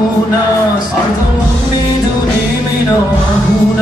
مهون است هر می‌دونیم اینا مهون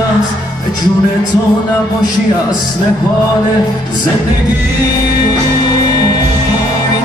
به جون تو نباشی اصل حال زندگی.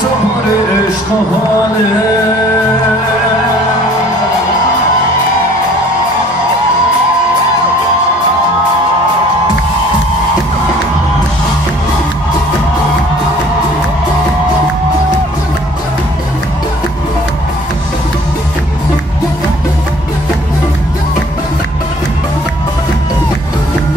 تو حال عشق و حاله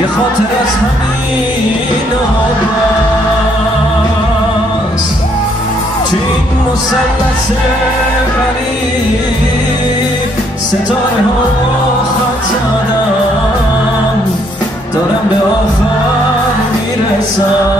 یه خاطر از همین آباست تو این مسلس غریب ستاره ها خط زدم دارم به آخر می‌رسم.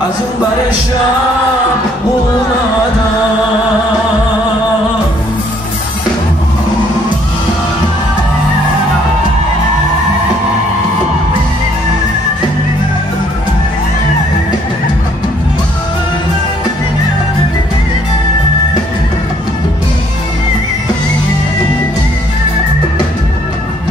از اون بر شب اومدم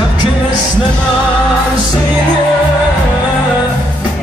شب که مثل مرسیه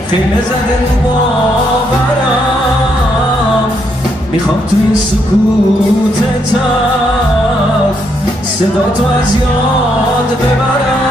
خیلی زده رو باورم. می‌خوام تو این سکوت تر صدا تو از یاد ببرم.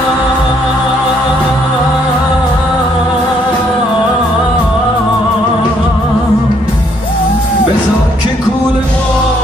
بذار که کول بارمون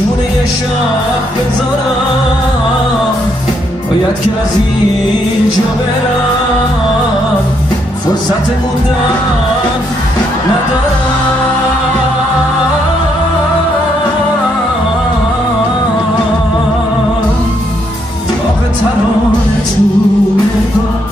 شونه شب بذارم. باید که از اینجا برم. فرصت موندن ندارم. داغ ترانه تو نگاه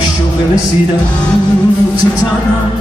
شوق رسیدن تو تنم.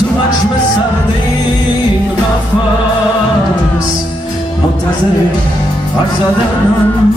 تو حجم سرد این قفص منتظر حرف زدنم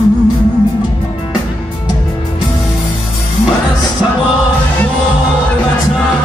من از تمام قربتم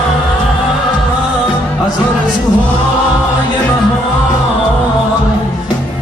از آرزوهای بهار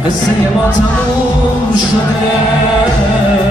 قصه ما تموم شده.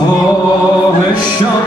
خواهشم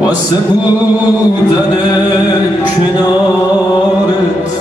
واسه بودن کنارت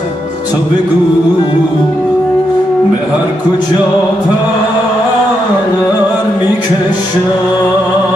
تو بگو به هر کجا پر می‌کشم.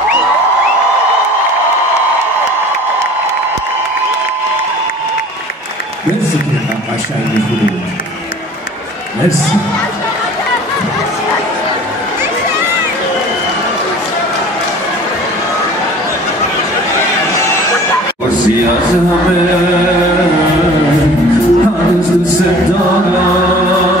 دوست دارم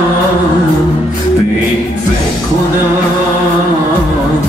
به این فکر کنم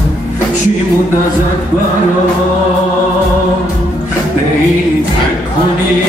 چی بود ازت برام به این فکر کنی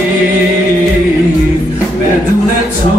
بدون تو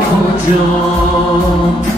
کجا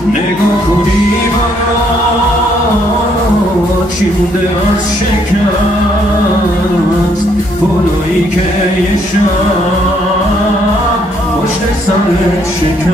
نگاه کنی برام چی مونده از شکست که یه شب پشت سرت شکست.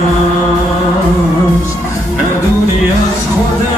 ندونی از خودت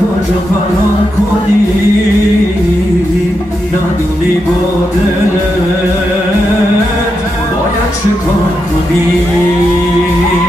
کجا فرار کنی؟ ندونی با دلت باید چه کار کنی؟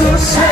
دوست دارم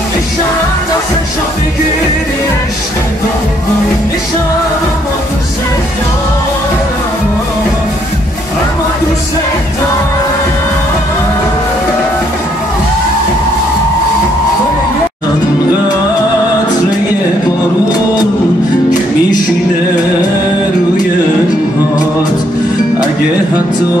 اگه حتی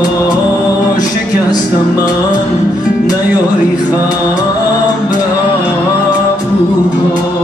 شکستم من نیاری خم به ابروهات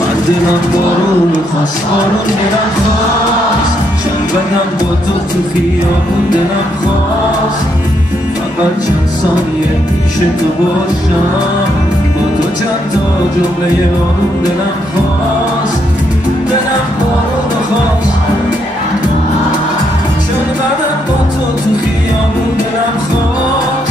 من دلم بارون خواست بارون دلم خواست. چند بدم با تو تو خیابون دلم خواست. فقط چند ثانیه پیش تو باشم. با تو چند تا جمله آروم دلم خواست.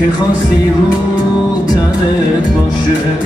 که خواستی رو تنت باشه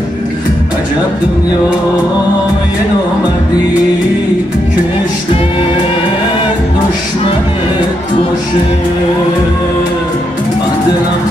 عجب دنیای نامردی که عشق میشه من دلم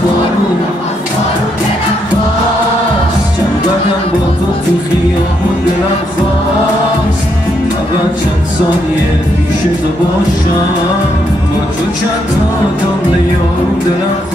چند بدم با تو تو خیابون دلم خواست. فقط چند ثانیه پیش تو باشم. با تو چند تا جمله یارون دلم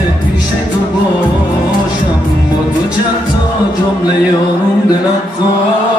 پیش تو باشم. با تو چند تا جمله یارون دلم خواست.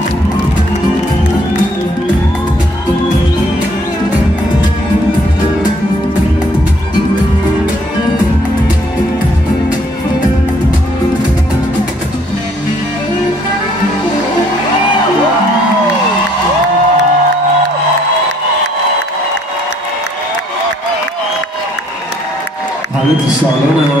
همه تو سالن هم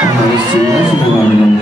همه صورتشون رو برمیدن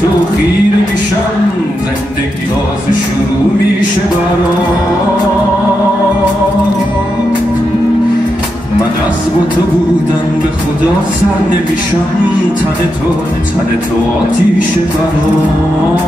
تو خیره میشم زندگی باز شروع میشه برام. من از با تو بودن به خدا سر نمیشم تن تو تن تو آتیش برام.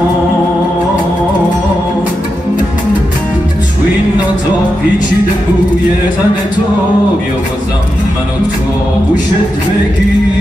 تو این نوتا پیچیده بوی تن تو بیا بازم منو تو آغوشت بگیر.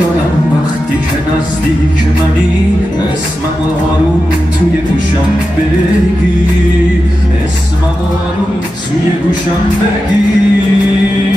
دارم وقتی که نزدیک منی اسمم آروم توی گوشم بگی. اسمم آروم توی گوشم بگی.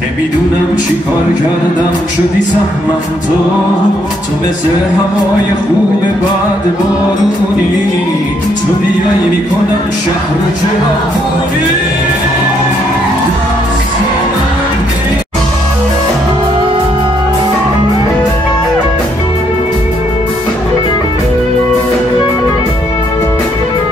نمی‌دونم چی کار کردم. شدی سهمم تو. تو مثل هوای خوب بعد بارونی. تو بیای می‌کنم شهر چراغونی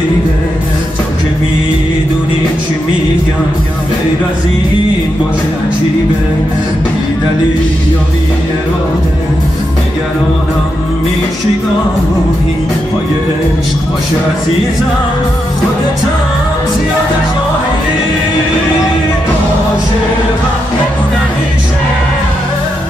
رقیبه تو که می‌دونی چی میگم غیر از این باشه عجیبه. بی دلیل یا بی اراده نگرانم میشی گاهی پای عشق باشه عزیزم خودتم زیاده خواهی. عاشقم بمون همیشه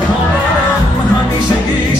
باورم همیشه. گیشه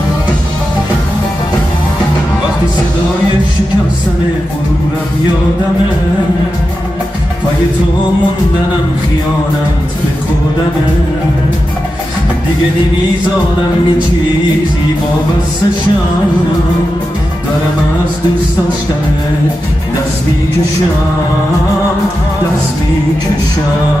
دوست داشتن دست می‌کشم دست می‌کشم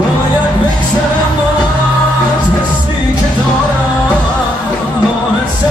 باید بگذرم از حسی که دارم. با حس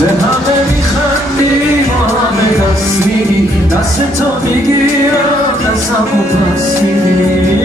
به همه میخندی با همه دست میگی دست تو می‌گیرم دستم و پس میگی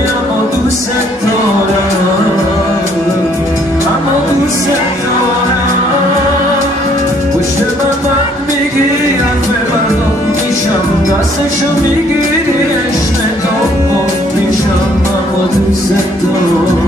دستشو می‌گیری عشق دوم میشم اما دوست دارم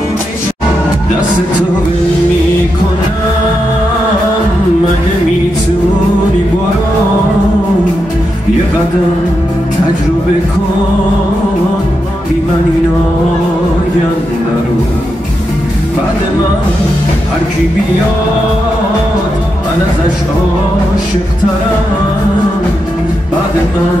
من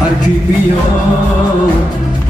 هر کی بیاد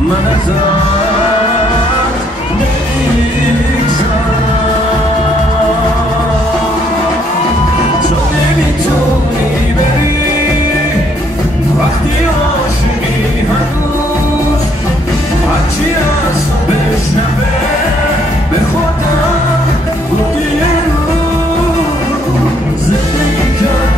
من از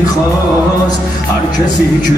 می‌خواست. هر کسی که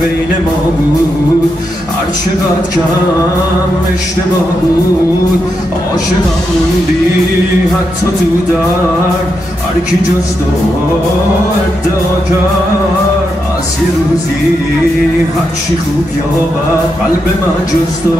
بین ما بود هر چقدر کم اشتباه بود. عاشقم موندی حتی تو در هر کی جز تو ادعا کرد. از یه روزی هرچی خوب یا بد قلب من جز تو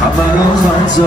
همه رو خط زد.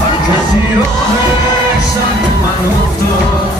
هر کسی راهش سمت من افتاد.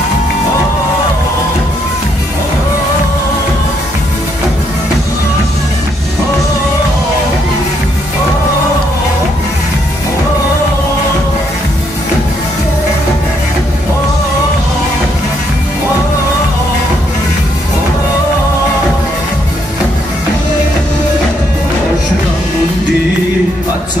حتی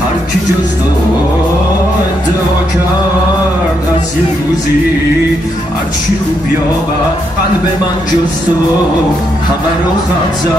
هر کی جز تو ادعا کرد. از یه روزی هرچی خوب یا بد قلب من جز تو همه رو خط زد.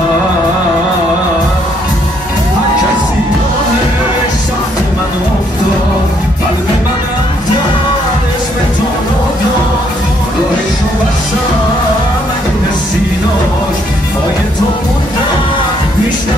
هر کسی راهش سمت من افتاد قلب من رفتن اسم تو رو داد. راهشو بستم.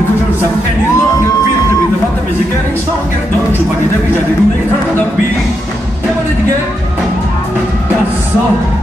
Çünkü koşursam any longer to bin the is getting stronger Don't you? Forget? Every time you turn make the beat Never did get? That's so.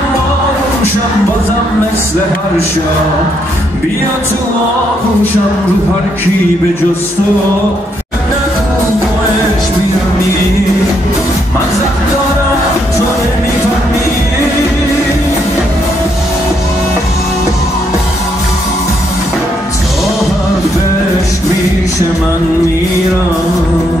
من میرم.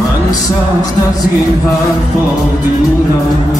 من سخت از این حرفا دورم.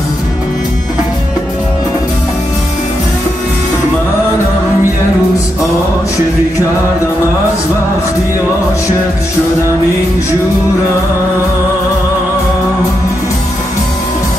منم یه روز عاشقی کردم از وقتی عاشق شدم اینجورم.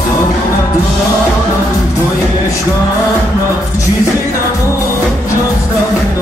دارم ندارم توی عشقم چیزی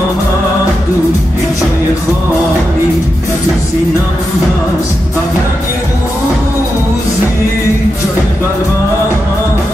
آمدو این جای خالی تو سینم هست. اگر یه روزی جای قلبم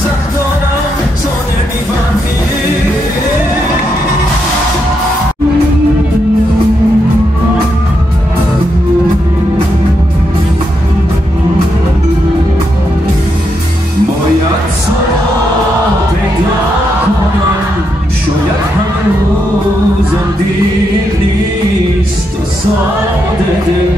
za którą, co nie mi wam